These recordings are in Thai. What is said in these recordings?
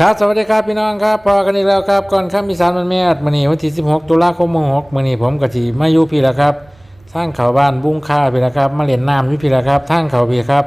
ครับสวัสดีครับพี่น้องครับพอกันอีกแล้วครับก่อนข้ามอีสานวันแม่มื้อนี้วันที่ 16 ตุลาคม66มื้อนี้ผมก็สิมายู่พี่ล้วครับทางเขาบ้านบุ้งค่าพี่ล้วครับมาเล่นน้ำยู่พี่ล้วครับทางเขาพี่ครับ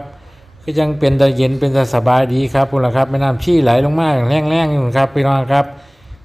ก็ยังเป็นตาเย็นเป็นตาสบายดีครับพุ่นละครับแม่น้ำชี่ไหลลงมาอย่างแรงๆอยู่ครับพี่น้องครับ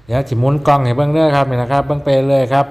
เดี๋ยวสิมุนกล้องให้เบิ่งเด้อครับนี่นะครับเบิ่งไปเลยครับ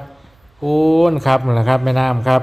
พูนครับนี่แหละครับแม่น้ำครับ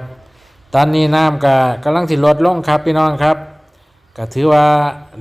ตอนนี้น้ำก็กำลังสิลดลงครับพี่น้องครับก็ถือว่า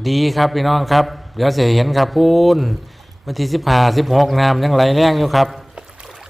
ดีครับพี่น้องครับ เดี๋ยวเสียเห็นครับพูนวันที่สิบห้าสิบหกน้ำยังไหลแรงอยู่ครับ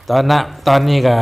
ตอนน่ะตอนนี้ก็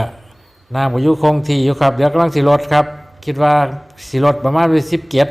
น้ำก็อยู่คงที่อยู่ครับเดี๋ยวกำลังสิลดครับ คิดว่าสิลดประมาณไปสิบเกต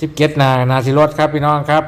สิบเกตนานาสิลดครับพี่น้องครับ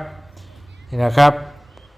นี่นะครับ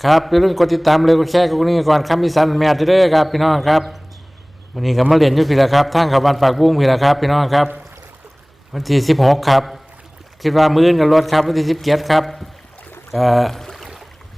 ครับอย่าลืมกดติดตามเลยกดแชร์กดกระดิ่ก่อนครับมีสันแมทเด้อครับพี่น้องครับวันนี้ก็มาเรียนอยู่พี่ละครับทางขบ้านปากบุ้งพี่ละครับ พี่น้องครับ วันที่สิบหกครับ คิดว่ามื้อนกับรถครับ วันที่สิบเจ็ดครับก็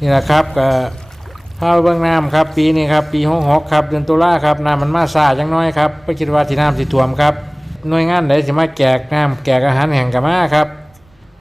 นี่แหละครับก็ข้าวเบื้องน้ำครับ ปีนี้ครับปีหกหกครับเดือนตุลาครับน้ำมันมาซาจังน้อยครับไม่คิดว่าที่น้ำสิท่วมครับหน่วยงานใดสิมาแจกน้ำแจกอาหารแห่งกับมาครับ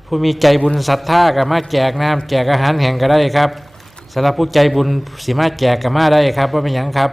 ผู้มีใจบุญศรัทธากับมาแจกน้ำแจกอาหารแห่งก็ได้ครับสำหรับผู้ใจบุญสิมาแจกกับมาได้ครับว่าเป็นหยังครับ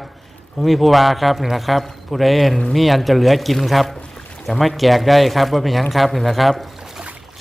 ผู้มีผู้ว่าครับนี่แหละครับ ผู้ใดเห็นมีอันจะเหลือกินครับกับมาแจกได้ครับว่าเป็นหยังครับนี่แหละครับ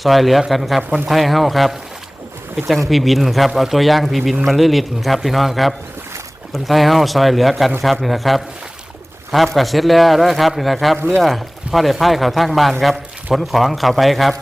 ซอยเหลือกันครับคนไทยเฮาครับ ไปจังพี่บินครับเอาตัวย่างพี่บินมาลื้อลิดครับพี่น้องครับคนไทยเฮาซอยเหลือกันครับนี่นะครับ ครับก็เสร็จแล้วนะครับนี่นะครับเรือพ่อได้พ่ายเขาทางบ้านครับขนของเขาไปครับ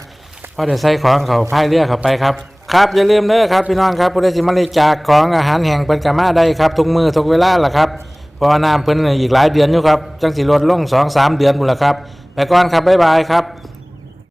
พ่อได้ใส่ของเขาพ่ายเรือเขาไปครับครับอย่าลืมเด้อครับพี่น้องครับผู้ใดสิมาบริจาคของอาหารแห่งเปิ้นกามาได้ครับทุกมือทุกเวลาล่ะครับพราะว่าน้ำเพิ่นอีกหลายเดือนอยู่ครับจังสิลดลงสองสามเดือนบุละครับไปก่อนครับบ๊ายบายครับ